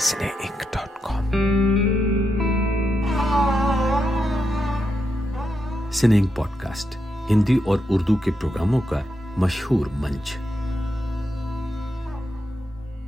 cineinc.com Cineink podcast Hindi और उर्दू के प्रोग्रामों का मशहूर मंच।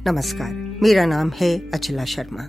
नमस्कार, मेरा नाम है अचला शर्मा।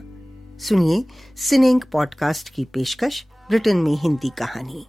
सुनिए सिनेइंक पॉडकास्ट की पेशकश, ब्रिटेन में हिंदी कहानी।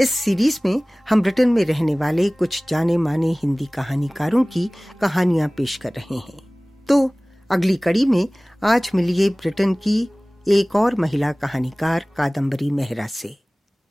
इस सीरीज़ में हम ब्रिटेन में रहने वाले कुछ जाने माने हिंदी कहानीकारों की कहानियाँ पेश कर रहे हैं। तो अगली कड़ी में आज मिलिए ब्रिटेन की एक और महिला कहानीकार कादम्बरी मेहरा से।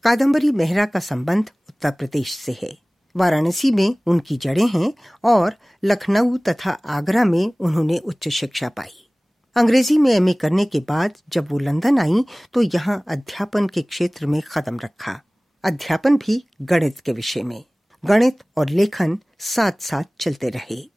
कादम्बरी मेहरा का संबंध उत्तर प्रदेश से है। वाराणसी में उनकी जड़ें हैं और लखनऊ तथा आगरा में उन्होंने उच्च शिक्षा पाई। अंग्रेज़ी में एमए करने के बाद जब वो लंदन आई तो यहाँ अध्यापन के क्षेत्र में कदम रखा। अध्यापन भी गणित के विषय में। गणित और लेखन साथ साथ चलते रहे।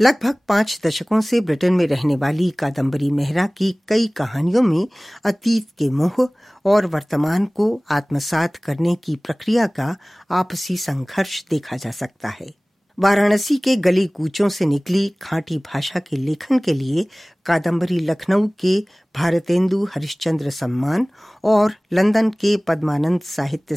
लगभग पाँच दशकों से ब्रिटेन में रहने वाली कादम्बरी मेहरा की कई कहानियों में अतीत के मोह और वर्तमान को आत्मसात करने की प्रक्रिया का आपसी संघर्ष देखा जा सकता है। वाराणसी के गली कूचों से निकली खांटी भाषा के लेखन के लिए कादम्बरी लखनऊ के भारतेंदु हरिश्चंद्र सम्मान और लंदन के पद्मानंद साहित्य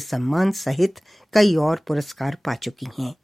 सम्मान सहित कई और पुरस्कार पा चुकी हैं।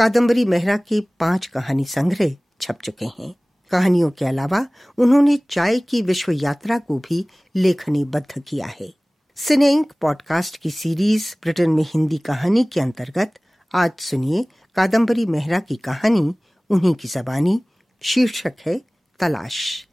कादम्बरी मेहरा के पाँच कहानी संग्रह छप चुके हैं। कहानियों के अलावा उन्होंने चाय की विश्व यात्रा को भी लेखनीबद्ध किया है। सिनेंक पॉडकास्ट की सीरीज़ ब्रिटेन में हिंदी कहानी के अंतर्गत आज सुनिए कादम्बरी मेहरा की कहानी, उन्हीं की जबानी, शीर्षक है तलाश।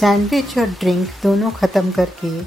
सैंडविच और ड्रिंक दोनों ख़त्म करके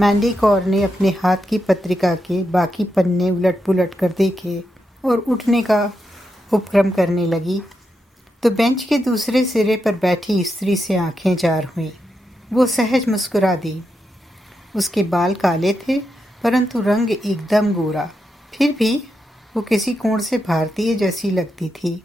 मैंडी कौर ने अपने हाथ की पत्रिका के बाकी पन्ने उलट पुलट कर देखे और उठने का उपक्रम करने लगी। तो बेंच के दूसरे सिरे पर बैठी स्त्री से आँखें जार हुई। वो सहज मुस्कुरा दी। उसके बाल काले थे, परंतु रंग एकदम गोरा। फिर भी वो किसी कोण से भारतीय जैसी लगती थी।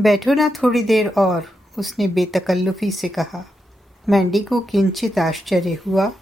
बैठो ना थोड़ी देर और, उसने बेतकल्लुफी से कहा। मैंडी को किंचित आश्चर्य हुआ,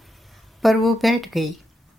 पर वो बैठ गई।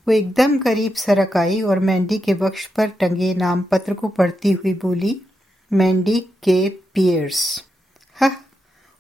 वो एकदम करीब सरक आई और मैंडी के वक्ष पर टंगे नाम पत्र को पढ़ती हुई बोली मैंडी के पियर्स। हा,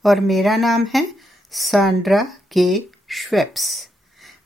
और मेरा नाम है सांड्रा के श्वेप्स।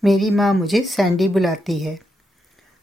मेरी माँ मुझे सैंडी बुलाती है।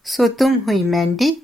सो तुम हुई मैंडी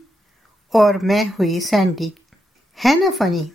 और मैं हुई सैंडी। है ना फनी?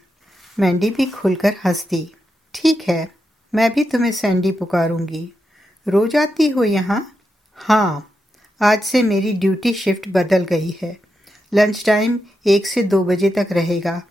मैंडी भी खुलकर हंस दी ठीक है मैं भी तुम्हें सैंडी पुकारूँगी। रोज आती हो यहाँ? हाँ आज से मेरी ड्यूटी शिफ्ट बदल गई है। लंच टाइम एक से दो बजे तक रहेगा।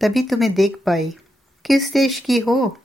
तभी तुम्हें देख पाई। किस देश की हो?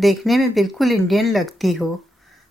देखने में बिल्कुल इंडियन लगती हो,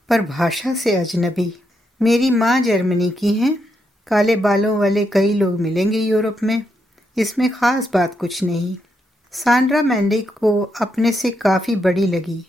पर भाषा से अजनबी। मेरी माँ जर्मनी की हैं। काले बालों वाले कई लोग मिलेंगे यूरोप में। इसमें ख़ास बात कुछ नहीं। सांड्रा मैंडे को अपने से काफ़ी बड़ी लगी।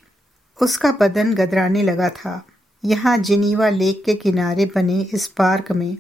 उसका बदन गदराने लगा था। यहाँ जिनीवा लेक के किनारे बने इस पार्क में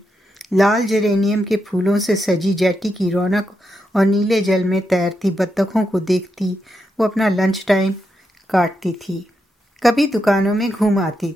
लाल जेरेनियम के फूलों से सजी जेटी की रौनक और नीले जल में तैरती बत्तखों को देखती वो अपना लंच टाइम काटती थी। कभी दुकानों में घूम आती।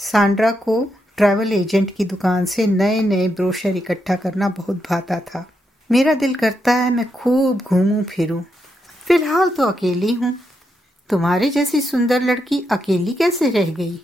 सांड्रा को ट्रैवल एजेंट की दुकान से नए नए ब्रोशर इकट्ठा करना बहुत भाता था। मेरा दिल करता है मैं खूब घूमूं फिरूं फ़िलहाल तो अकेली हूँ। तुम्हारे जैसी सुंदर लड़की अकेली कैसे रह गई?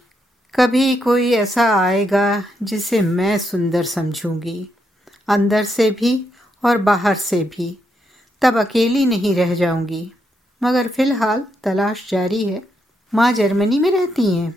कभी कोई ऐसा आएगा जिसे मैं सुंदर समझूँगी। अंदर से भी और बाहर से भी। तब अकेली नहीं रह जाऊँगी। मगर फ़िलहाल तलाश जारी है। माँ जर्मनी में रहती हैं।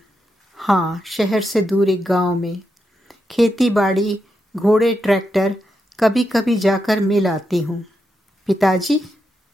हाँ शहर से दूर एक गाँव में। खेती बाड़ी, घोड़े, ट्रैक्टर कभी कभी जाकर मिल आती हूँ। पिताजी,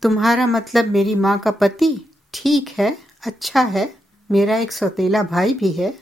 तुम्हारा मतलब मेरी माँ का पति? ठीक है अच्छा है, मेरा एक सौतेला भाई भी है।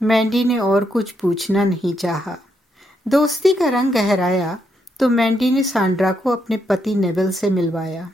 मैंडी ने और कुछ पूछना नहीं चाहा। दोस्ती का रंग गहराया तो मैंडी ने सांड्रा को अपने पति नेवल से मिलवाया।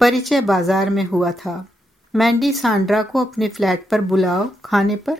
परिचय बाज़ार में हुआ था। मैंडी सांड्रा को अपने फ्लैट पर बुलाओ खाने पर।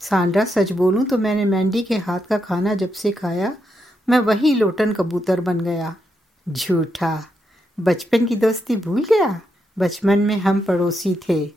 सांड्रा, सच बोलूँ तो मैंने मैंडी के हाथ का खाना जब से खाया, मैं वही लोटन कबूतर बन गया। झूठा, बचपन की दोस्ती भूल गया? बचपन में हम पड़ोसी थे,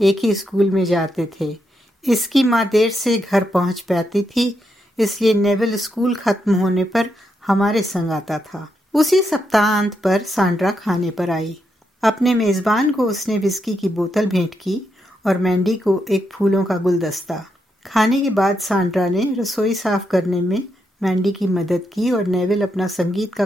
एक ही स्कूल में जाते थे। इसकी माँ देर से घर पहुँच पाती थी, इसलिए नेवल स्कूल खत्म होने पर हमारे संग आता था। उसी सप्ताहांत पर सांड्रा खाने पर आई। अपने मेजबान को उसने विस्की की बोतल भेंट की और मैंडी को एक फूलों का गुलदस्ता। खाने के बाद सांड्रा ने रसोई साफ़ करने में मैंडी की मदद की और नेविल अपना संगीत का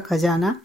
खजाना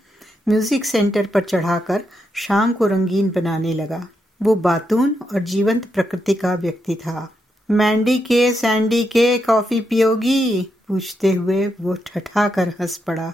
म्यूज़िक सेंटर पर चढ़ाकर शाम को रंगीन बनाने लगा। वो बातून और जीवंत प्रकृति का व्यक्ति था। मैंडी के, सैंडी के, कॉफ़ी पियोगी, पूछते हुए वो ठठा कर हंस पड़ा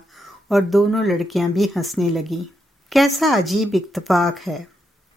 और दोनों लड़कियाँ भी हंसने लगी। कैसा अजीब इत्तफाक है।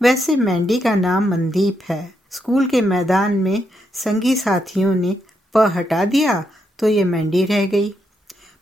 वैसे मैंडी का नाम मनदीप है। स्कूल के मैदान में संगी साथियों ने प हटा दिया तो ये मैंडी रह गई।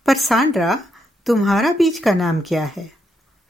पर सांड्रा, तुम्हारा बीच का नाम क्या है?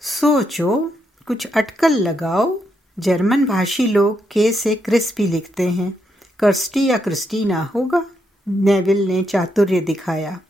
सोचो, कुछ अटकल लगाओ। जर्मन भाषी लोग के से क्रिस्पी लिखते हैं। कर्स्टी या क्रिस्टीना होगा, नेविल ने चातुर्य दिखाया।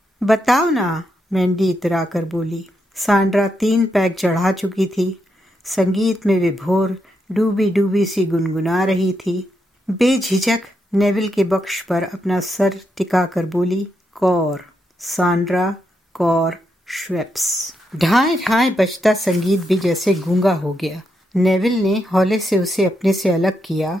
बताओ ना, मैंडी इतरा कर बोली। सांड्रा तीन पैक चढ़ा चुकी थी। संगीत में विभोर डूबी डूबी सी गुनगुना रही थी। बेझिझक नेविल के बख्श पर अपना सर टिका कर बोली, कौर, सांड्रा, कौर, श्वेप्स। ढाए ढाए बजता संगीत भी जैसे गूँगा हो गया। नेविल ने हौले से उसे अपने से अलग किया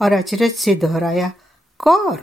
और अचरज से दोहराया, कौर!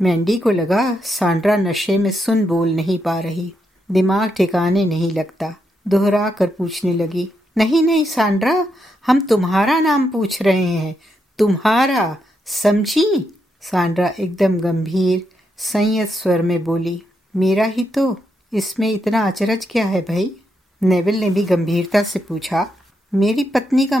मैंडी को लगा, सांड्रा नशे में सुन बोल नहीं पा रही। दिमाग ठिकाने नहीं लगता। दोहरा कर पूछने लगी, नहीं नहीं, सांड्रा, हम तुम्हारा नाम पूछ रहे हैं। तुम्हारा, समझी? सांड्रा एकदम गंभीर, संयत स्वर में बोली, मेरा ही तो इसमें इतना अचरज क्या है भाई? नेविल ने भी गंभीरता से पूछा, मेरी पत्नी का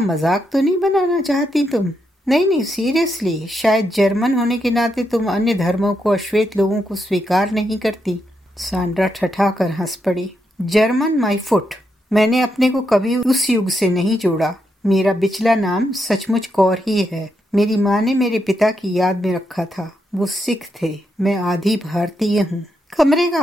मज़ाक तो नहीं बनाना चाहती तुम? नहीं नहीं, सीरियसली, शायद जर्मन होने के नाते तुम अन्य धर्मों को, अश्वेत लोगों को स्वीकार नहीं करती। सांड्रा ठठा कर हंस पड़ी, जर्मन माई फुट मैंने अपने को कभी उस युग से नहीं जोड़ा। मेरा बिचला नाम सचमुच कौर ही है। मेरी माँ ने मेरे पिता की याद में रखा था। वो सिख थे। मैं आधी भारतीय हूँ। कमरे का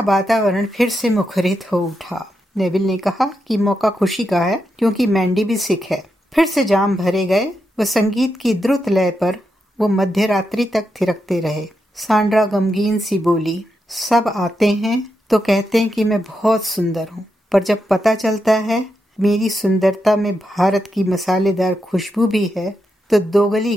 वातावरण फिर से मुखरित हो उठा। नेविल ने कहा कि मौका खुशी का है, क्योंकि मैंडी भी सिख है। फिर से जाम भरे गए वो संगीत की द्रुत लय पर वो मध्य रात्रि तक थिरकते रहे। सांड्रा गमगीन सी बोली, सब आते हैं तो कहते हैं कि मैं बहुत सुंदर हूँ, पर जब पता चलता है मेरी सुंदरता में भारत की मसालेदार खुशबू भी है तो दोगली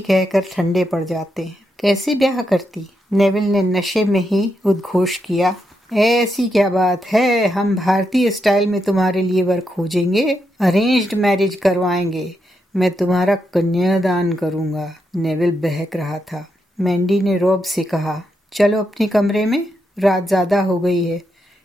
कहकर ठंडे पड़ जाते हैं। कैसे ब्याह करती? नेविल ने नशे में ही उद्घोष किया। ऐसी क्या बात है? हम भारतीय स्टाइल में तुम्हारे लिए वर खोजेंगे अरेंज्ड मैरिज करवाएँगे। मैं तुम्हारा कन्यादान करूँगा नेविल बहक रहा था। मैंडी ने रोब से कहा, चलो अपने कमरे में, रात ज़्यादा हो गई है।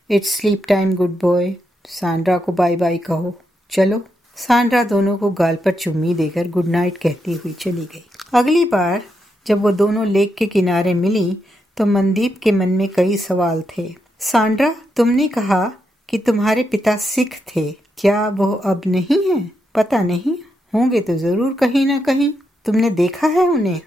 It's sleep time good boy Sandra को बाय बाय कहो। चलो। सांड्रा दोनों को गाल पर चुम्मी देकर गुड नाइट कहती हुई चली गई। अगली बार जब वो दोनों लेक के किनारे मिली तो मनदीप के मन में कई सवाल थे। सांड्रा, तुमने कहा कि तुम्हारे पिता सिख थे। क्या वो अब नहीं है? पता नहीं। होंगे तो ज़रूर कहीं ना कहीं। तुमने देखा है उन्हें?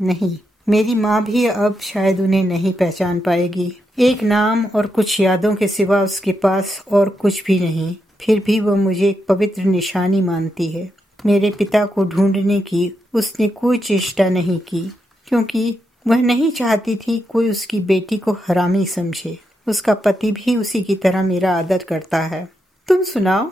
नहीं। मेरी माँ भी अब शायद उन्हें नहीं पहचान पाएगी। एक नाम और कुछ यादों के सिवा उसके पास और कुछ भी नहीं। फिर भी वो मुझे एक पवित्र निशानी मानती है। मेरे पिता को ढूँढने की उसने कोई चेष्टा नहीं की, क्योंकि वह नहीं चाहती थी कोई उसकी बेटी को हरामी समझे। उसका पति भी उसी की तरह मेरा आदर करता है। तुम सुनाओ,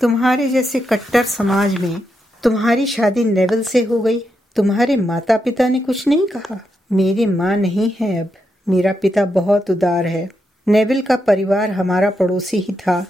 तुम्हारे जैसे कट्टर समाज में तुम्हारी शादी नेवल से हो गई। तुम्हारे माता पिता ने कुछ नहीं कहा? मेरी माँ नहीं है अब। मेरा पिता बहुत उदार है। नेविल का परिवार हमारा पड़ोसी ही था।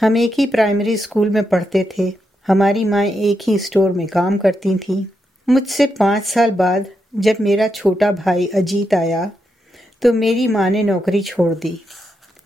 हम एक ही प्राइमरी स्कूल में पढ़ते थे। हमारी माँ एक ही स्टोर में काम करती थी। मुझसे पाँच साल बाद जब मेरा छोटा भाई अजीत आया तो मेरी माँ ने नौकरी छोड़ दी।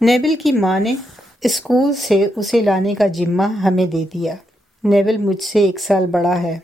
नेविल की माँ ने स्कूल से उसे लाने का जिम्मा हमें दे दिया। नेविल मुझसे एक साल बड़ा है।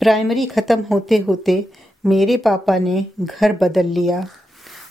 प्राइमरी ख़त्म होते होते मेरे पापा ने घर बदल लिया।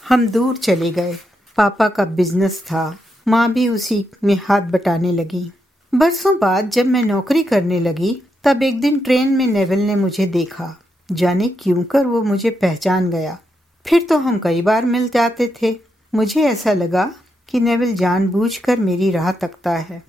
हम दूर चले गए। पापा का बिज़नेस था। माँ भी उसी में हाथ बटाने लगी। बरसों बाद जब मैं नौकरी करने लगी, तब एक दिन ट्रेन में नेवल ने मुझे देखा। जाने क्यों कर वो मुझे पहचान गया। फिर तो हम कई बार मिल जाते थे। मुझे ऐसा लगा कि नेवल जानबूझकर मेरी राह तकता है।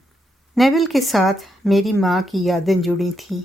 नेवल के साथ मेरी माँ की यादें जुड़ी थी।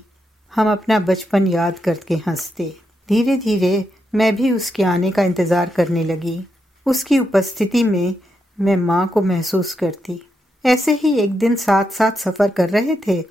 हम अपना बचपन याद करके हँसते। धीरे धीरे मैं भी उसके आने का इंतज़ार करने लगी। उसकी उपस्थिति में मैं माँ को महसूस करती। ऐसे ही एक दिन साथ साथ सफ़र कर रहे थे।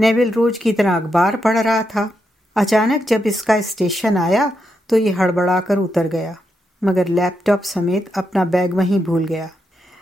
नेविल रोज की तरह अखबार पढ़ रहा था। अचानक जब इसका स्टेशन आया तो ये हड़बड़ा कर उतर गया, मगर लैपटॉप समेत अपना बैग वहीं भूल गया।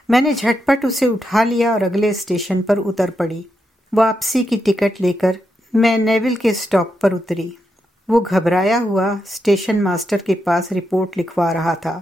मैंने झटपट उसे उठा लिया और अगले स्टेशन पर उतर पड़ी। वापसी की टिकट लेकर मैं नेविल के स्टॉप पर उतरी। वो घबराया हुआ स्टेशन मास्टर के पास रिपोर्ट लिखवा रहा था।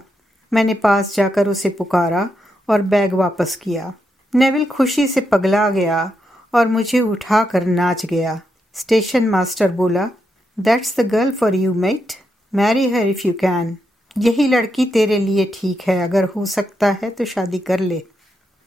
मैंने पास जाकर उसे पुकारा और बैग वापस किया। नेविल खुशी से पगला गया और मुझे उठाकर नाच गया। स्टेशन मास्टर बोला that's the girl for you mate marry her if you can यही लड़की तेरे लिए ठीक है। अगर हो सकता है तो शादी कर ले।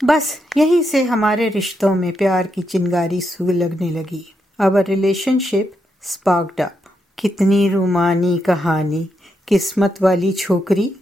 बस यहीं से हमारे रिश्तों में प्यार की चिंगारी सू लगने लगी। अवर रिलेशनशिप स्पार्क्ड अप कितनी रुमानी कहानी। किस्मत वाली छोकरी।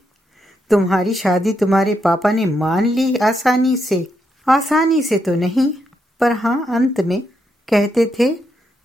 तुम्हारी शादी तुम्हारे पापा ने मान ली आसानी से। आसानी से तो नहीं, पर हाँ अंत में कहते थे,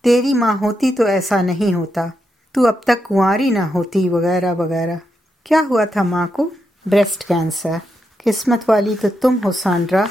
तेरी माँ होती तो ऐसा नहीं होता। तू अब तक कुंवारी ना होती, वगैरह वगैरह। क्या हुआ था माँ को? ब्रेस्ट कैंसर किस्मत वाली तो तुम हो सांड्रा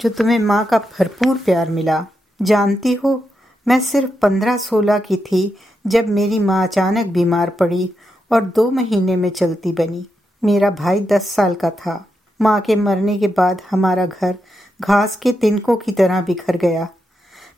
जो तुम्हें माँ का भरपूर प्यार मिला। जानती हो, मैं सिर्फ़ पंद्रह सोलह की थी, जब मेरी माँ अचानक बीमार पड़ी और दो महीने में चलती बनी। मेरा भाई दस साल का था। माँ के मरने के बाद हमारा घर घास के तिनकों की तरह बिखर गया।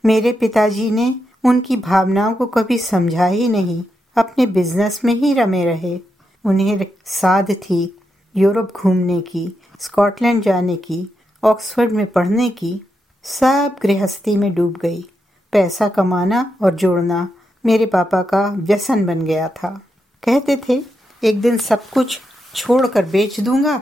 मेरे पिताजी ने उनकी भावनाओं को कभी समझा ही नहीं। अपने बिज़नेस में ही रमे रहे। उन्हें साध थी यूरोप घूमने की, स्कॉटलैंड जाने की, ऑक्सफोर्ड में पढ़ने की। सब गृहस्थी में डूब गई। पैसा कमाना और जोड़ना मेरे पापा का व्यसन बन गया था। कहते थे, एक दिन सब कुछ छोड़कर बेच दूँगा,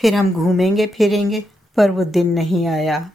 फिर हम घूमेंगे, फिरेंगे। पर वो दिन नहीं आया।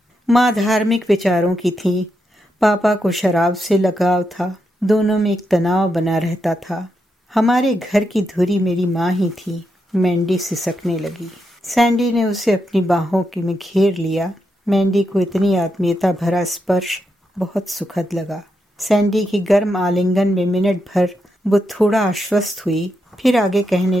माँ धार्मिक विचारों की थी। पापा को शराब से लगाव था। दोनों में एक तनाव बना रहता था। हमारे घर की धुरी मेरी माँ ही थी। मैंडी सिसकने लगी। सैंडी ने उसे अपनी बाहों के में घेर लिया। मैंडी को इतनी आत्मीयता भरा स्पर्श बहुत सुखद लगा। सैंडी की गर्म आलिंगन में मिनट भर वो थोड़ा आश्वस्त हुई, फिर आगे कहने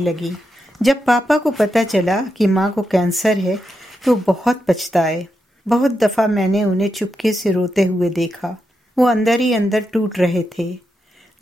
लगी, जब पापा को पता चला कि माँ को कैंसर है तो बहुत पछताए। बहुत दफ़ा मैंने उन्हें चुपके से रोते हुए देखा। वो अंदर ही अंदर टूट रहे थे।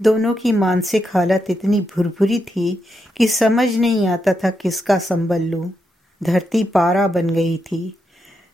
दोनों की मानसिक हालत इतनी भुरभुरी थी कि समझ नहीं आता था किसका संबल लूँ। धरती पारा बन गई थी।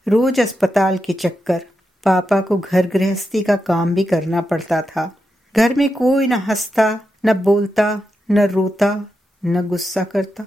रोज अस्पताल के चक्कर, पापा को घर गृहस्थी का काम भी करना पड़ता था। घर में कोई न हंसता, न बोलता, न रोता, न गुस्सा करता।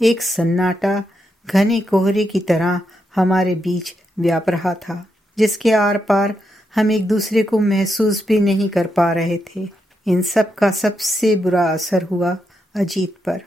एक सन्नाटा घने कोहरे की तरह हमारे बीच व्याप रहा था, जिसके आर पार हम एक दूसरे को महसूस भी नहीं कर पा रहे थे। इन सब का सबसे बुरा असर हुआ अजीत पर।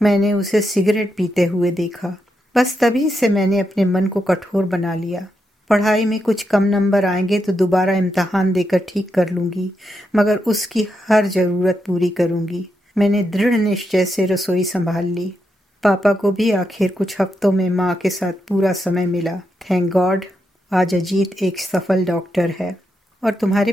मैंने उसे सिगरेट पीते हुए देखा। बस तभी से मैंने अपने मन को कठोर बना लिया। पढ़ाई में कुछ कम नंबर आएँगे तो दोबारा इम्तहान देकर ठीक कर लूँगी, मगर उसकी हर ज़रूरत पूरी करूँगी। मैंने दृढ़ निश्चय से रसोई संभाल ली। पापा को भी आखिर कुछ हफ्तों में माँ के साथ पूरा समय मिला। थैंक गॉड आज अजीत एक सफल डॉक्टर है। और तुम्हारे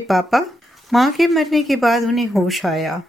पापा? माँ के मरने के बाद उन्हें होश आया।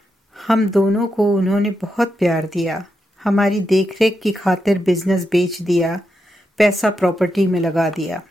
हम दोनों को उन्होंने बहुत प्यार दिया। हमारी देखरेख की खातिर बिज़नेस बेच दिया, पैसा प्रॉपर्टी में लगा दिया।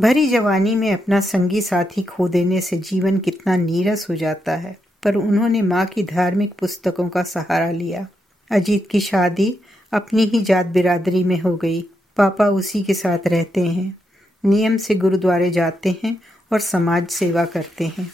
भरी जवानी में अपना संगी साथी खो देने से जीवन कितना नीरस हो जाता है। पर उन्होंने माँ की धार्मिक पुस्तकों का सहारा लिया। अजीत की शादी अपनी ही जात बिरादरी में हो गई। पापा उसी के साथ रहते हैं। नियम से गुरुद्वारे जाते हैं और समाज सेवा करते हैं।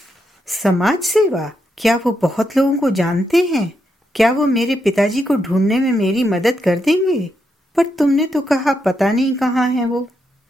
समाज सेवा? क्या वो बहुत लोगों को जानते हैं? क्या वो मेरे पिताजी को ढूँढने में मेरी मदद कर देंगे? पर तुमने तो कहा पता नहीं कहाँ है वो।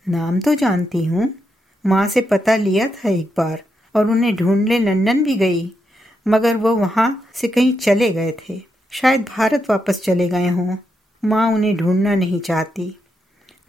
नाम तो जानती हूँ। माँ से पता लिया था एक बार, और उन्हें ढूँढने लंदन भी गई, मगर वो वहाँ से कहीं चले गए थे। शायद भारत वापस चले गए हों। माँ उन्हें ढूंढना नहीं चाहती।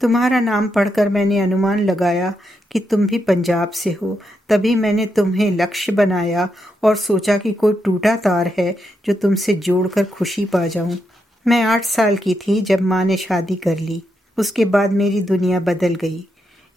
तुम्हारा नाम पढ़कर मैंने अनुमान लगाया कि तुम भी पंजाब से हो। तभी मैंने तुम्हें लक्ष्य बनाया और सोचा कि कोई टूटा तार है जो तुमसे जोड़कर खुशी पा जाऊँ। मैं आठ साल की थी जब माँ ने शादी कर ली। उसके बाद मेरी दुनिया बदल गई।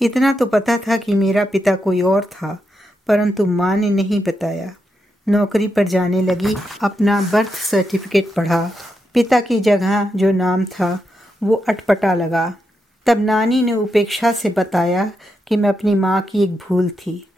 इतना तो पता था कि मेरा पिता कोई और था, परंतु माँ ने नहीं बताया। नौकरी पर जाने लगी, अपना बर्थ सर्टिफिकेट पढ़ा। पिता की जगह जो नाम था, वो अटपटा लगा। तब नानी ने उपेक्षा से बताया कि मैं अपनी माँ की एक भूल थी।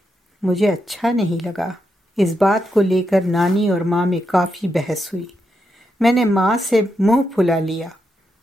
मुझे अच्छा नहीं लगा। इस बात को लेकर नानी और माँ में काफ़ी बहस हुई। मैंने माँ से मुँह फुला लिया।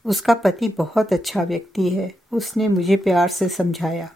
उसका पति बहुत अच्छा व्यक्ति है। उसने मुझे प्यार से समझाया।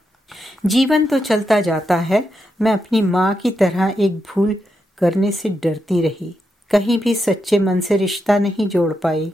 जीवन तो चलता जाता है। मैं अपनी माँ की तरह एक भूल करने से डरती रही। कहीं भी सच्चे मन से रिश्ता नहीं जोड़ पाई।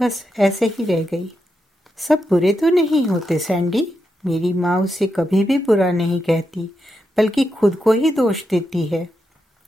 बस ऐसे ही रह गई। सब बुरे तो नहीं होते, सैंडी। मेरी माँ उसे कभी भी बुरा नहीं कहती, बल्कि खुद को ही दोष देती है।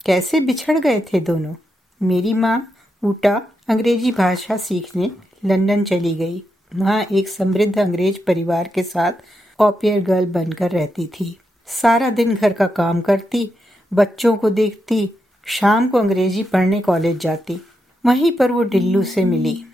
कैसे बिछड़ गए थे दोनों? मेरी माँ ऊटा अंग्रेज़ी भाषा सीखने लंदन चली गई। वहाँ एक समृद्ध अंग्रेज़ परिवार के साथ ऑपियर गर्ल बनकर रहती थी। सारा दिन घर का काम करती, बच्चों को देखती, शाम को अंग्रेज़ी पढ़ने कॉलेज जाती। वहीं पर वो डिल्लू से मिली।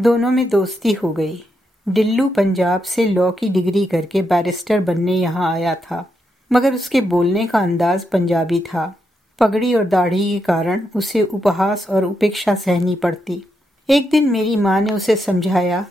दोनों में दोस्ती हो गई। डिल्लू पंजाब से लॉ की डिग्री करके बैरिस्टर बनने यहाँ आया था, मगर उसके बोलने का अंदाज पंजाबी था। पगड़ी और दाढ़ी के कारण उसे उपहास और उपेक्षा सहनी पड़ती। एक दिन मेरी माँ ने उसे समझाया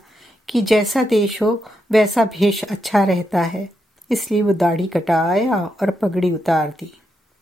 कि जैसा देश हो, वैसा भेष अच्छा रहता है। इसलिए वो दाढ़ी कटा आया और पगड़ी उतार दी।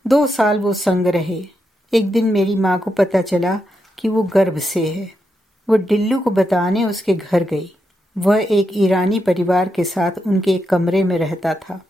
दो साल वो संग रहे। एक दिन मेरी माँ को पता चला कि वो गर्भ से है। वो डिल्लू को बताने उसके घर गई। वह एक ईरानी परिवार के साथ उनके एक कमरे में रहता था।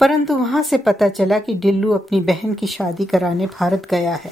परंतु वहाँ से पता चला कि डिल्लू अपनी बहन की शादी कराने भारत गया है।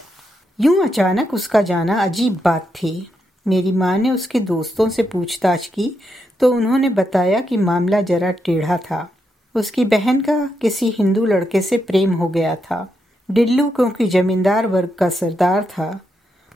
यूँ अचानक उसका जाना अजीब बात थी। मेरी माँ ने उसके दोस्तों से पूछताछ की तो उन्होंने बताया कि मामला जरा टेढ़ा था। उसकी बहन का किसी हिंदू लड़के से प्रेम हो गया था। डिल्लू क्योंकि जमींदार वर्ग का सरदार था,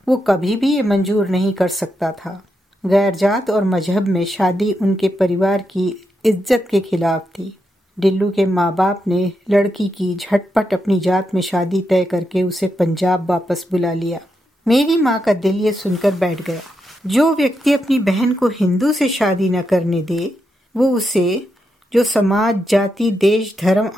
वो कभी भी ये मंजूर नहीं कर सकता था। गैर जात और मज़हब में शादी उनके परिवार की इज़्ज़त के खिलाफ थी। डिल्लू के माँ बाप ने लड़की की झटपट अपनी जात में शादी तय करके उसे पंजाब वापस बुला लिया। मेरी माँ का दिल ये सुनकर बैठ गया। जो व्यक्ति अपनी बहन को हिंदू से शादी न करने दे, वो उसे, जो समाज, जाति, देश, धर्म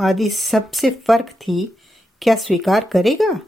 आदि सबसे फ़र्क थी, क्या स्वीकार करेगा?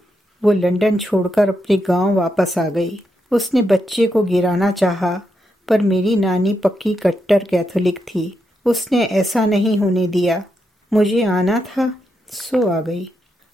वो लंदन छोड़कर अपने गाँव वापस आ गई। उसने बच्चे को गिराना चाहा, पर मेरी नानी पक्की कट्टर कैथोलिक थी। उसने ऐसा नहीं होने दिया। मुझे आना था, सो आ गई।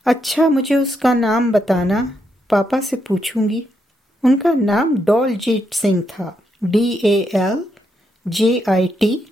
अच्छा मुझे उसका नाम बताना, पापा से पूछूँगी। उनका नाम डॉलजीत सिंह था। D A L J I T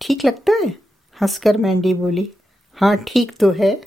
ठीक लगता है? हंसकर मैंडी बोली। हाँ ठीक तो है।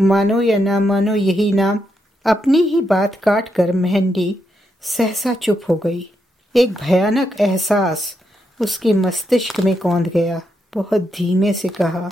मानो या ना मानो यही नाम। अपनी ही बात काट कर, मेहंदी। सहसा चुप हो गई। एक भयानक एहसास उसके मस्तिष्क में कौंध गया। बहुत धीमे से कहा,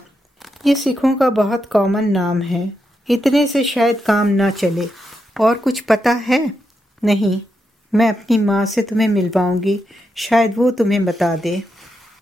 ये सिखों का बहुत कॉमन नाम है। इतने से शायद काम ना चले। और कुछ पता है? नहीं, मैं अपनी माँ से तुम्हें मिलवाऊँगी। शायद वो तुम्हें बता दे।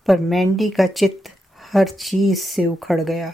पर मैंडी का चित्त हर चीज़ से उखड़ गया।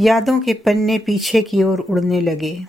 यादों के पन्ने पीछे की ओर उड़ने लगे।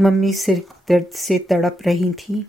मम्मी सिर दर्द से तड़प रही थी।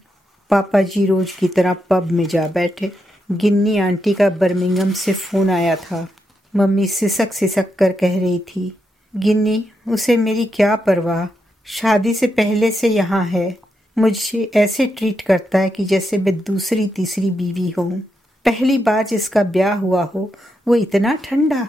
पापा जी रोज की तरह पब में जा बैठे। गिन्नी आंटी का बर्मिंगम से फ़ोन आया था। मम्मी सिसक सिसक कर कह रही थी, गिन्नी, उसे मेरी क्या परवाह? शादी से पहले से यहाँ है। मुझे ऐसे ट्रीट करता है कि जैसे मैं दूसरी तीसरी बीवी हूँ पहली बार जिसका ब्याह हुआ हो, वो इतना ठंडा।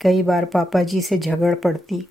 कई बार पापा जी से झगड़ पड़ती।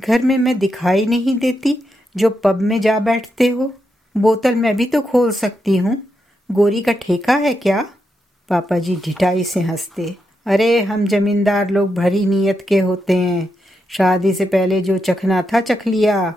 घर में मैं दिखाई नहीं देती, जो पब में जा बैठते हो। बोतल मैं भी तो खोल सकती हूँ। गोरी का ठेका है क्या? पापा जी ढिठाई से हँसते। अरे, हम जमींदार लोग भरी नीयत के होते हैं। शादी से पहले जो चखना था चख लिया।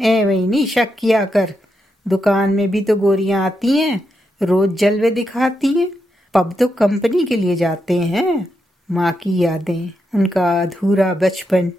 ए वही नहीं शक किया कर। दुकान में भी तो गोरियाँ आती हैं, रोज जलवे दिखाती हैं। पब तो कंपनी के लिए जाते हैं, माँ की यादें, उनका अधूरा बचपन,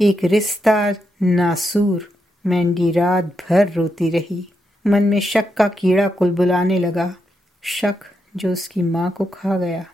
एक रिश्ता नासूर। मैंडी रात भर रोती रही। मन में शक का कीड़ा कुलबुलाने लगा। शक जो उसकी माँ को खा गया।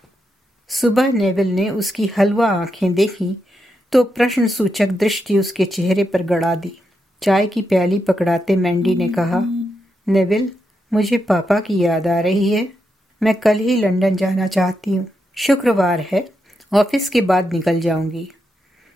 सुबह नेविल ने उसकी हलवा आँखें देखी तो प्रश्न सूचक दृष्टि उसके चेहरे पर गड़ा दी। चाय की प्याली पकड़ाते मैंडी ने कहा, नेविल, मुझे पापा की याद आ रही है। मैं कल ही लंदन जाना चाहती हूँ। शुक्रवार है, ऑफ़िस के बाद निकल जाऊँगी।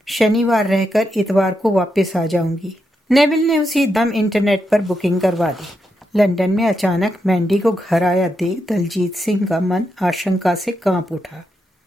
शनिवार रहकर इतवार को वापस आ जाऊँगी। नेविल ने उसी दम इंटरनेट पर बुकिंग करवा दी। लंदन में अचानक मैंडी को घर आया देख दलजीत सिंह का मन आशंका से काँप उठा।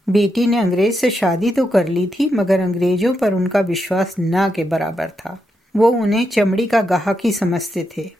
बेटी ने अंग्रेज़ से शादी तो कर ली थी, मगर अंग्रेज़ों पर उनका विश्वास ना के बराबर था। वो उन्हें चमड़ी का गाहक ही समझते थे।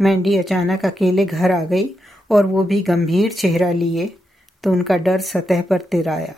मैंडी अचानक अकेले घर आ गई और वो भी गंभीर चेहरा लिए तो उनका डर सतह पर तिराया।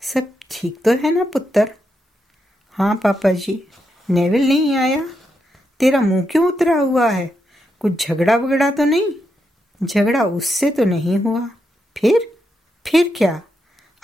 सब ठीक तो है ना पुत्र? हाँ पापा जी। नेविल नहीं आया? तेरा मुँह क्यों उतरा हुआ है? कुछ झगड़ा वगड़ा तो नहीं? झगड़ा उससे तो नहीं हुआ। फिर? फिर क्या?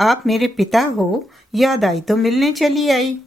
आप मेरे पिता हो, याद आई तो मिलने चली आई।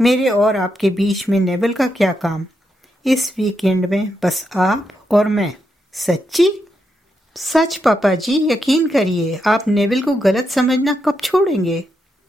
मेरे और आपके बीच में नेवल का क्या काम? इस वीकेंड में बस आप और मैं। सच्ची? सच पापा जी, यकीन करिए, आप नेविल को गलत समझना कब छोड़ेंगे?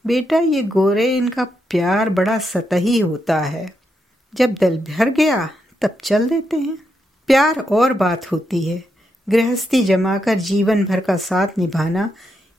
बेटा, ये गोरे इनका प्यार बड़ा सतही होता है। जब दिल भर गया, तब चल देते हैं। प्यार और बात होती है। गृहस्थी जमाकर जीवन भर का साथ निभाना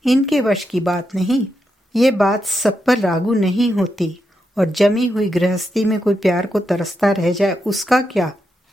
इनके वश की बात नहीं। ये बात सब पर लागू नहीं होती और जमी हुई गृहस्थी में कोई प्यार को तरसता रह जाए, उसका क्या?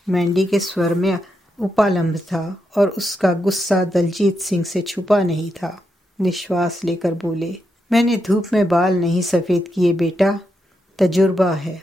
मैंडी के स्वर में उपालंब था और उसका गुस्सा दलजीत सिंह से छुपा नहीं था। निश्वास लेकर बोले, मैंने धूप में बाल नहीं सफ़ेद किए बेटा, तजुर्बा है।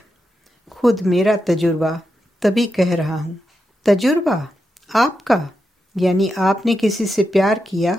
खुद मेरा तजुर्बा, तभी कह रहा हूँ। तजुर्बा आपका, यानी आपने किसी से प्यार किया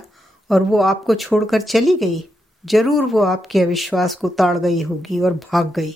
और वो आपको छोड़कर चली गई, ज़रूर वो आपके अविश्वास को ताड़ गई होगी और भाग गई।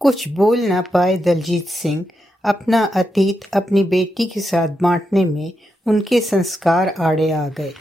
कुछ बोल ना पाए दलजीत सिंह अपना अतीत अपनी बेटी के साथ बांटने में उनके संस्कार आड़े आ गए।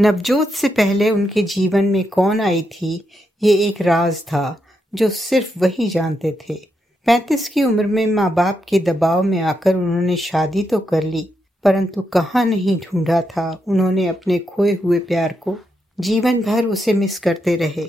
नवजोत से पहले उनके जीवन में कौन आई थी, ये एक राज था जो सिर्फ़ वही जानते थे। पैंतीस की उम्र में माँ बाप के दबाव में आकर उन्होंने शादी तो कर ली, परंतु कहाँ नहीं ढूंढा था उन्होंने अपने खोए हुए प्यार को। जीवन भर उसे मिस करते रहे।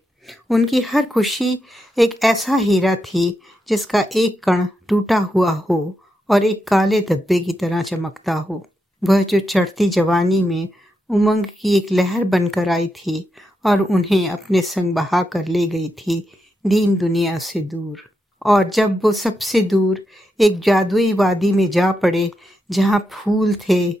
उनकी हर खुशी एक ऐसा हीरा थी जिसका एक कण टूटा हुआ हो और एक काले धब्बे की तरह चमकता हो। वह जो चढ़ती जवानी में उमंग की एक लहर बनकर आई थी और उन्हें अपने संग बहा कर ले गई थी, दीन दुनिया से दूर। और जब वो सबसे दूर एक जादुई वादी में जा पड़े, जहाँ फूल थे,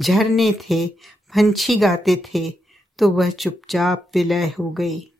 झरने थे, पंछी गाते थे तो वह चुपचाप विलय हो गई।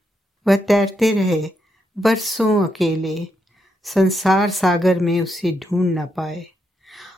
वह तैरते रहे, बरसों अकेले। संसार सागर में उसे ढूंढ न पाए।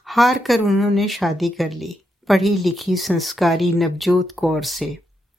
हार कर उन्होंने शादी कर ली, पढ़ी लिखी संस्कारी नवजोत कौर से।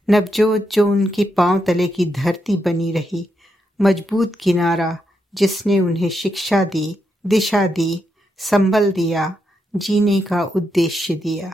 नवजोत जो उनके पाँव तले की धरती बनी रही, मज़बूत किनारा जिसने उन्हें शिक्षा दी, दिशा दी संबल दिया, जीने का उद्देश्य दिया।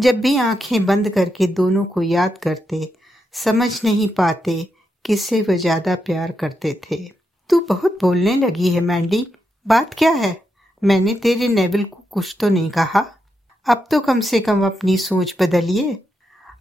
जब भी आँखें बंद करके दोनों को याद करते, समझ नहीं पाते किससे वह ज़्यादा प्यार करते थे। तू बहुत बोलने लगी है, मैंडी। बात क्या है? मैंने तेरे नेवल को कुछ तो नहीं कहा। अब तो कम से कम अपनी सोच बदलिए।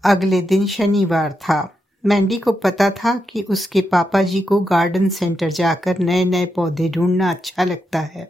अगले दिन शनिवार था। मैंडी को पता था कि उसके पापा जी को गार्डन सेंटर जाकर नए नए पौधे ढूंढना अच्छा लगता है।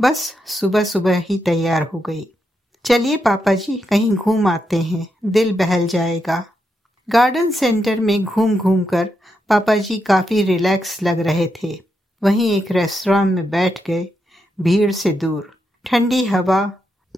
बस सुबह सुबह ही तैयार हो गई। चलिए पापा जी, कहीं घूम आते हैं। दिल बहल जाएगा। गार्डन सेंटर में घूम घूम कर पापा जी काफ़ी रिलैक्स लग रहे थे। वहीं एक रेस्टोरेंट में बैठ गए। भीड़ से दूर। ठंडी हवा,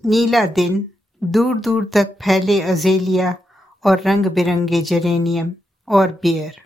नीला दिन दूर दूर तक फैले अजेलिया और रंग बिरंगे जेरेनियम। और बियर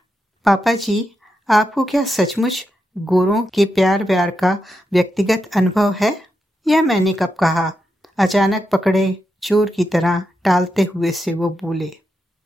पापा जी, आपको क्या सचमुच गोरों के प्यार व्यार का व्यक्तिगत अनुभव है? या मैंने कब कहा? अचानक पकड़े चोर की तरह टालते हुए से वो बोले,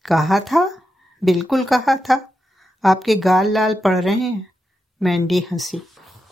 कहा था? बिल्कुल कहा था। आपके गाल लाल पड़ रहे हैं? मैंडी हँसी।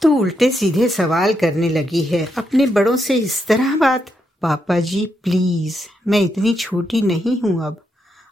तू उल्टे सीधे सवाल करने लगी है। अपने बड़ों से इस तरह बात? पापा जी, प्लीज़, मैं इतनी छोटी नहीं हूँ अब।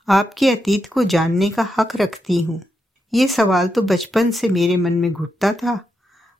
आपके अतीत को जानने का हक रखती हूँ। ये सवाल तो बचपन से मेरे मन में घुटता था।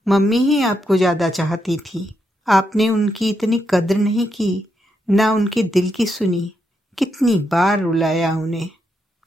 मम्मी ही आपको ज़्यादा चाहती थी। आपने उनकी इतनी कद्र नहीं की, ना उनके दिल की सुनी। कितनी बार रुलाया उन्हें।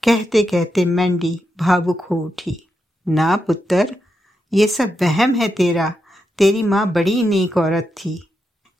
कहते कहते मैंडी भावुक हो उठी। ना पुत्र, ये सब वहम है तेरा। तेरी माँ बड़ी नेक औरत थी।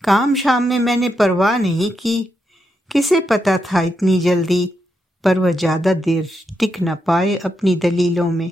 काम शाम में मैंने परवाह नहीं की। किसे पता था इतनी जल्दी पर वह ज़्यादा देर टिक न पाए अपनी दलीलों में।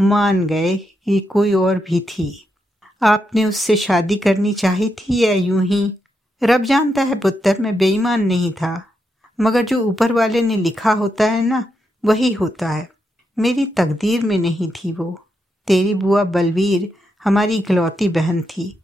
मान गए कि कोई और भी थी। आपने उससे शादी करनी चाही थी या यूँ ही? रब जानता है पुत्र मैं बेईमान नहीं था। मगर जो ऊपर वाले ने लिखा होता है ना, वही होता है। मेरी तकदीर में नहीं थी वो। तेरी बुआ बलवीर हमारी इकलौती बहन थी।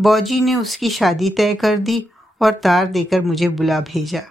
बौजी ने उसकी शादी तय कर दी और तार देकर मुझे बुला भेजा।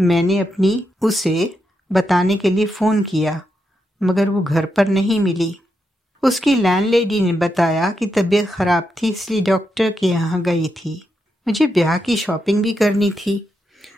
मैंने अपनी उसे बताने के लिए फ़ोन किया, मगर वो घर पर नहीं मिली। उसकी लैंडलेडी ने बताया कि तबीयत ख़राब थी, इसलिए डॉक्टर के यहाँ गई थी। मुझे ब्याह की शॉपिंग भी करनी थी।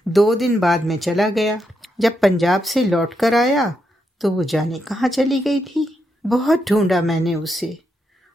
दो दिन बाद मैं चला गया। जब पंजाब से लौट कर आया तो वो जाने कहाँ चली गई थी? बहुत ढूंढा मैंने उसे।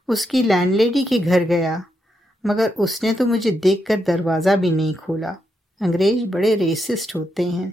उसकी लैंडलेडी के घर गया, मगर उसने तो मुझे देखकर दरवाज़ा भी नहीं खोला। अंग्रेज़ बड़े रेसिस्ट होते हैं।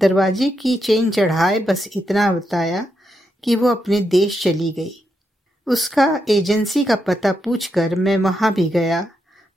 दरवाजे की चेन चढ़ाए बस इतना बताया कि वो अपने देश चली गई। उसका एजेंसी का पता पूछकर मैं वहाँ भी गया,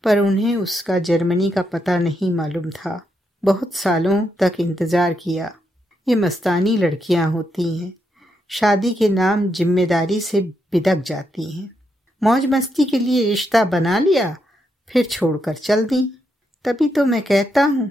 पर उन्हें उसका जर्मनी का पता नहीं मालूम था। बहुत सालों तक इंतज़ार किया। ये मस्तानी लड़कियाँ होती हैं। शादी के नाम ज़िम्मेदारी से बिदक जाती हैं। मौज मस्ती के लिए रिश्ता बना लिया, फिर छोड़कर चल दी। तभी तो मैं कहता हूँ,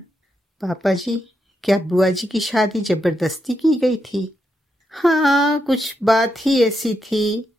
पापा जी क्या बुआ जी की शादी ज़बरदस्ती की गई थी? हाँ कुछ बात ही ऐसी थी।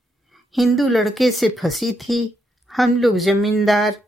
हिंदू लड़के से फंसी थी। हम लोग जमींदार।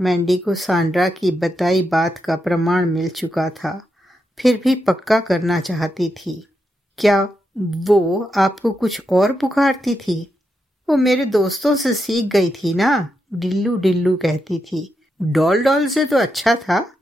मैंडी को सांड्रा की बताई बात का प्रमाण मिल चुका था। फिर भी पक्का करना चाहती थी। क्या वो आपको कुछ और पुकारती थी? वो मेरे दोस्तों से सीख गई थी ना? डिल्लू डिल्लू कहती थी। डॉल डॉल से तो अच्छा था।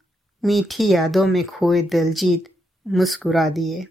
मीठी यादों में खोए दलजीत मुस्कुरा दिए।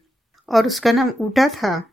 और उसका नाम ऊटा था।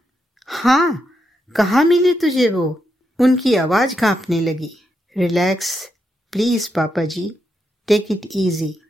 हाँ कहाँ मिली तुझे वो? उनकी आवाज़ कांपने लगी। रिलैक्स, प्लीज़ पापा जी, टेक इट इजी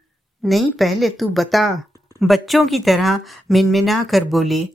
नहीं, पहले तू बता। बच्चों की तरह मिनमिना कर बोले।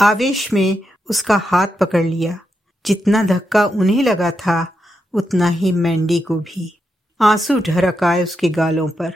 आवेश में उसका हाथ पकड़ लिया। जितना धक्का उन्हें लगा था, उतना ही मैंडी को भी। आँसू ढरक आए उसके गालों पर।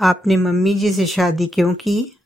आपने मम्मी जी से शादी क्यों की?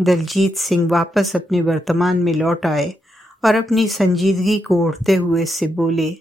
दलजीत सिंह वापस अपने वर्तमान में लौट आए और अपनी संजीदगी को ओढ़ते हुए से बोले,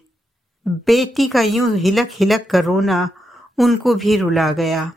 बेटी का यूँ हिलक हिलक कर रोना उनको भी रुला गया।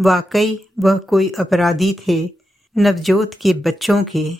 वाकई वह कोई अपराधी थे, नवजोत के बच्चों के।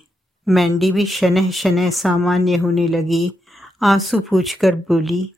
मैंडी भी शनह शनह सामान्य होने लगी, आँसू पूछकर बोली,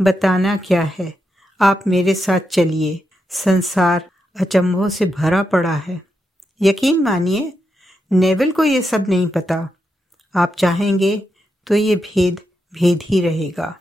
बताना क्या है? आप मेरे साथ चलिए। संसार अचंभों से भरा पड़ा है। यकीन मानिए, नेवल को ये सब नहीं पता। आप चाहेंगे तो ये भेद भेद ही रहेगा।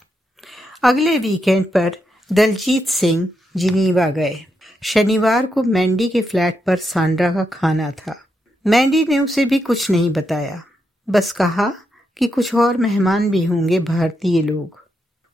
अगले वीकेंड पर दलजीत सिंह जिनीवा गए। शनिवार को मैंडी के फ्लैट पर सांड्रा का खाना था। मैंडी ने उसे भी कुछ नहीं बताया। बस कहा कि कुछ और मेहमान भी होंगे भारतीय लोग।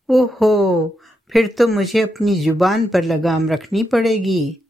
ओहो, फिर तो मुझे अपनी ज़ुबान पर लगाम रखनी पड़ेगी।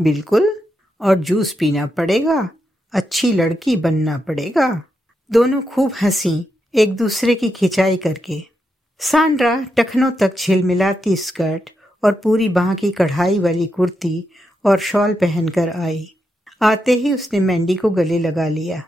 बिल्कुल। और जूस पीना पड़ेगा, अच्छी लड़की बनना पड़ेगा। दोनों खूब हँसी, एक दूसरे की खिंचाई करके। सांड्रा टखनों तक झिलमिलाती स्कर्ट और पूरी बाह की कढ़ाई वाली कुर्ती और शॉल पहनकर आई। आते ही उसने मैंडी को गले लगा लिया।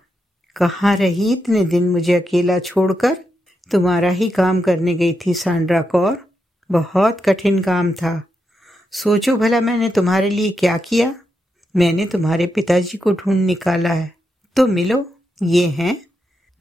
कहाँ रही इतने दिन मुझे अकेला छोड़कर? तुम्हारा ही काम करने गई थी सांड्रा कौर। बहुत कठिन काम था। सोचो भला मैंने तुम्हारे लिए क्या किया? मैंने तुम्हारे पिताजी को ढूंढ निकाला है। तो मिलो, ये हैं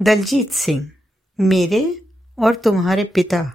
दलजीत सिंह, मेरे और तुम्हारे पिता।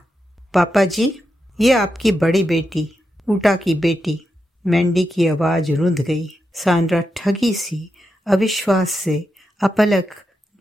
पापा जी, ये आपकी बड़ी बेटी, ऊटा की बेटी। मैंडी की आवाज़ रुंध गई। सांड्रा ठगी सी, अविश्वास से अपलक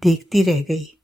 देखती रह गई।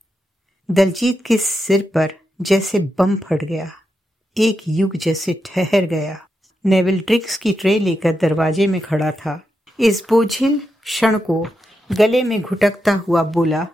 दलजीत के सिर पर जैसे बम फट गया। एक युग जैसे ठहर गया। नेविल ड्रिक्स की ट्रे लेकर दरवाजे में खड़ा था। इस बोझिल क्षण को गले में घुटकता हुआ बोला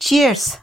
चीयर्स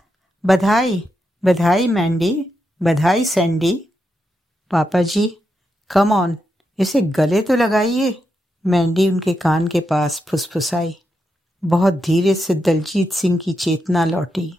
बधाई बधाई मैंडी, बधाई सैंडी। पापा जी कम ऑन इसे गले तो लगाइए मैंडी उनके कान के पास फुसफुसाई। बहुत धीरे से दलजीत सिंह की चेतना लौटी।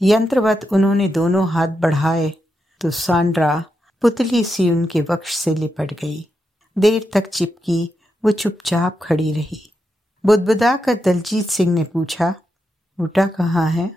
यंत्रवत उन्होंने दोनों हाथ बढ़ाए तो सांड्रा पुतली सी उनके वक्ष से लिपट गई। देर तक चिपकी, वो चुपचाप खड़ी रही। बुदबुदा कर दलजीत सिंह ने पूछा, बूटा कहाँ है?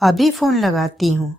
अभी फ़ोन लगाती हूँ।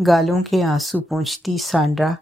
गालों के आँसू पहुँचती सांड्रा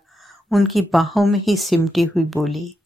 उनकी बाहों में ही सिमटी हुई बोली।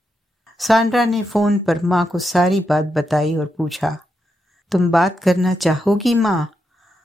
सांड्रा ने फ़ोन पर माँ को सारी बात बताई और पूछा, तुम बात करना चाहोगी माँ?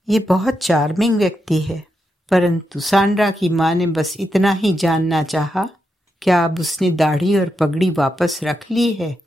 ये बहुत चार्मिंग व्यक्ति है। परंतु सांड्रा की माँ ने बस इतना ही जानना चाहा क्या अब उसने दाढ़ी और पगड़ी वापस रख ली है?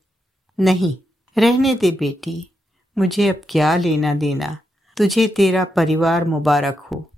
नहीं। रहने दे बेटी। मुझे अब क्या लेना देना? तुझे तेरा परिवार मुबारक हो।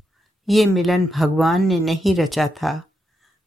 ये मिलन भगवान ने नहीं रचा था।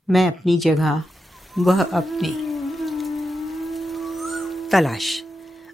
मैं अपनी जगह, वह अपनी। तलाश।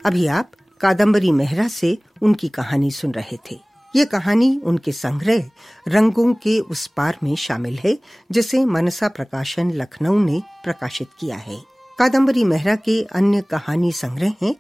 अभी आप कादम्बरी मेहरा से उनकी कहानी सुन रहे थे। ये कहानी उनके संग्रह रंगों के उस पार में शामिल है, जिसे मनसा प्रकाशन लखनऊ ने प्रकाशित किया है। कादम्बरी मेहरा के अन्य कहानी संग्रह हैं,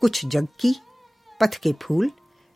कुछ जग की, पथ के फूल,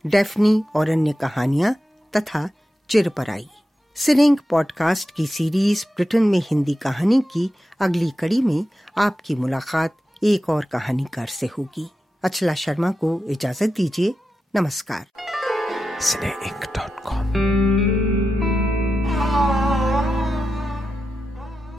डेफनी और अन्य कहानियाँ, तथा चिरपराई। सिरिंग पॉडकास्ट की सीरीज़ ब्रिटेन में हिंदी कहानी की अगली कड़ी में आपकी मुलाकात एक और कहानीकार से होगी। अचला शर्मा को इजाज़त दीजिए। नमस्कार।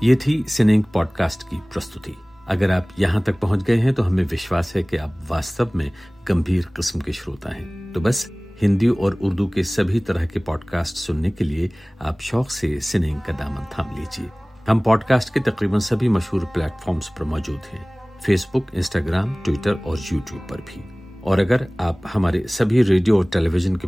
ये थी सिनेंग पॉडकास्ट की प्रस्तुति। अगर आप यहाँ तक पहुँच गए हैं तो हमें विश्वास है कि आप वास्तव में गंभीर किस्म के श्रोता हैं। तो बस, हिंदी और उर्दू के सभी तरह के पॉडकास्ट सुनने के लिए आप शौक से सिनेंग का दामन थाम लीजिए। हम पॉडकास्ट के तकरीबन सभी मशहूर प्लेटफॉर्म्स पर मौजूद हैं। फेसबुक इंस्टाग्राम ट्विटर और यूट्यूब पर भी। और अगर आप हमारे सभी रेडियो और टेलीविज़न के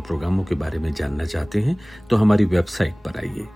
प्रोग्रामों के बारे में जानना चाहते हैं तो हमारी वेबसाइट पर आइए।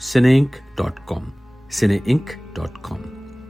Cineink dot com Cineink dot com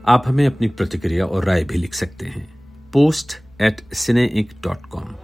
आप हमें अपनी प्रतिक्रिया और राय भी लिख सकते हैं। Post at Cineink dot com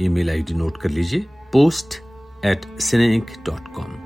email I D note कर लीजिए। Post at Cineink dot com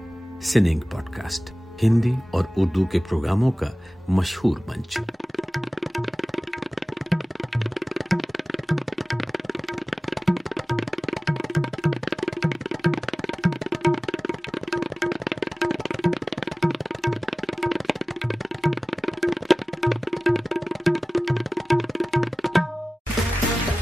Cineink podcast Hindi और उर्दू के प्रोग्रामों का मशहूर मंच।